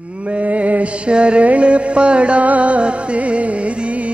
मैं शरण पड़ा तेरी।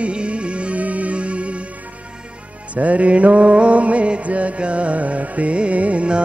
चरणों में जगा देना।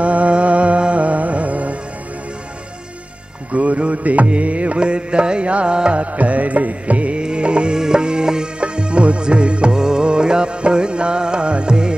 गुरुदेव दया करके मुझको अपना लेना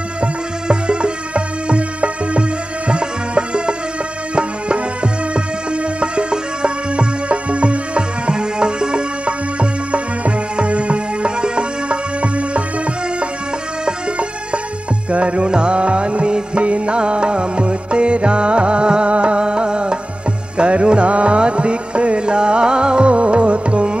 दिखलाओ तुम।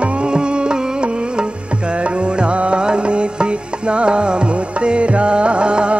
करुणानिधि नाम तेरा।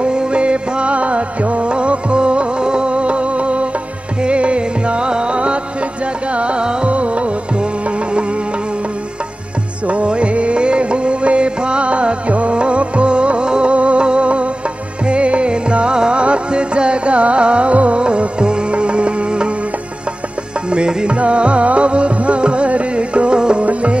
नाव भंवर डोले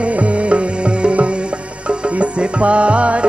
इस पार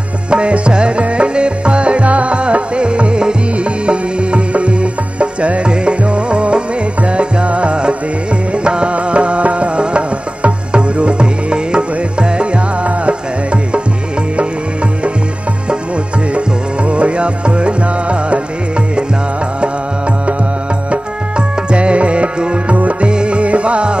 बाबा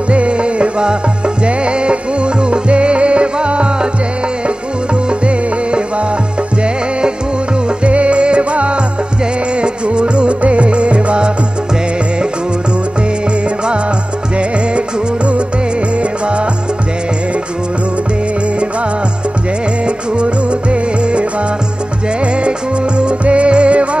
गुरुदेवा,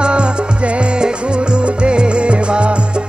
जय गुरुदेवा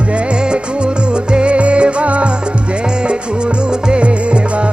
जय गुरुदेवा जय गुरुदेवा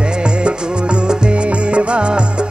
जय गुरुदेवा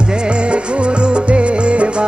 जय गुरुदेवा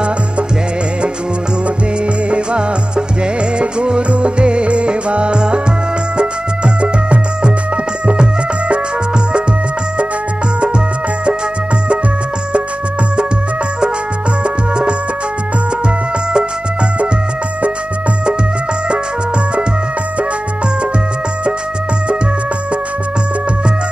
जय गुरुदेवा जय गुरुदेवा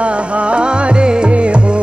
सहारे हो।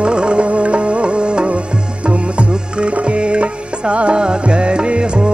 तुम सुख के सागर हो।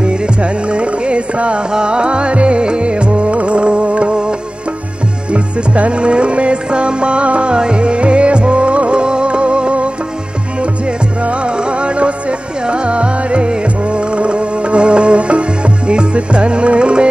निर्धन के सहारे हो। इस तन में समाए हो। मुझे प्राणों से प्यारे हो। इस तन में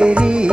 तेरी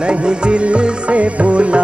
नहीं दिल से भुला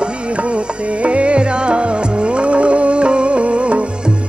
भी हूँ तेरा हूँ।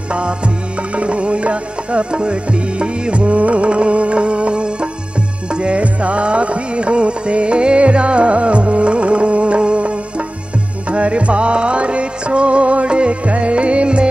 पापी हूँ या कपटी हूँ। जैसा भी हूँ तेरा हूँ। घर बार छोड़ कर मैं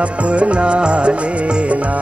अपना लेना।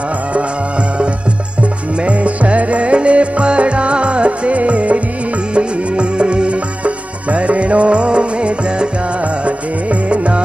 मैं शरण पड़ा तेरी, चरणों में जगा देना।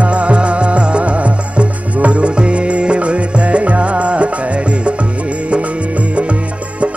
गुरुदेव, दया करके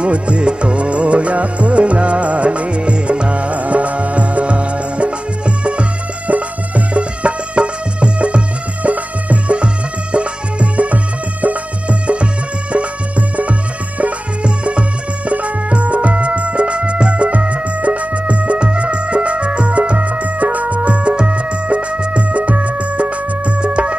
मुझको अपना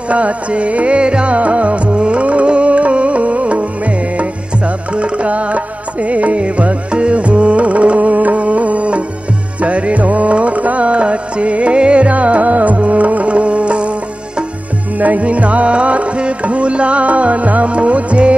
का चेरा हूँ, मैं सबका सेवक हूँ। चरणों का चेरा हूँ। नहीं नाथ भुलाना मुझे,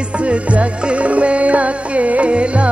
इस जग में अकेला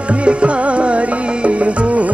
भिखारी हूँ।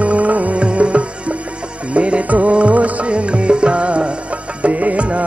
मेरे दोष मिटा देना।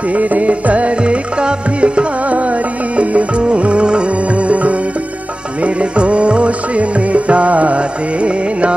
तेरे दर का भिखारी हूँ। मेरे दोष मिटा देना।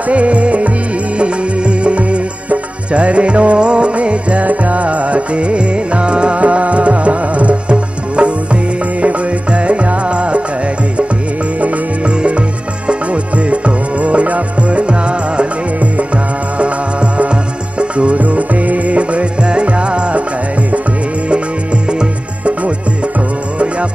तेरी। चरणों में जगा देना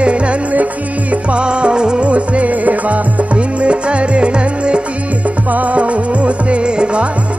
चरणन की पाऊँ सेवा इन चरणन की पाऊँ सेवा।